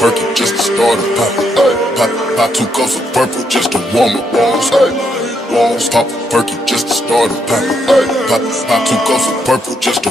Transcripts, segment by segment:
perky just to start a pop. it, Pop, it, pop two cups of purple just to warm up walls. Walls pop a perky just to start a pop. it, Pop, it, pop two cups of purple just to.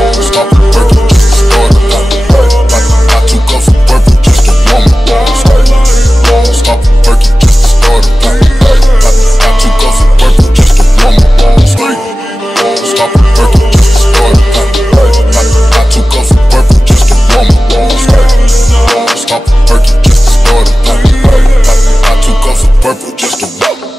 Walls pop a perky.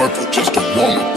purple just to warm up.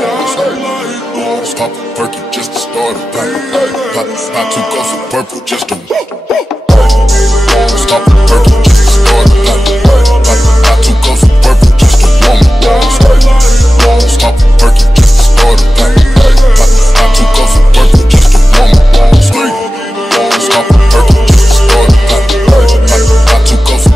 Let's pop a perky just to start a battle. Pop, pop two cups of purple just to. Let's pop a perky.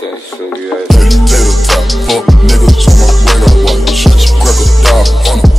Sensualidad. the top, fuck niggas on my radar. Watch, shut your crack a dog on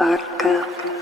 Arkham.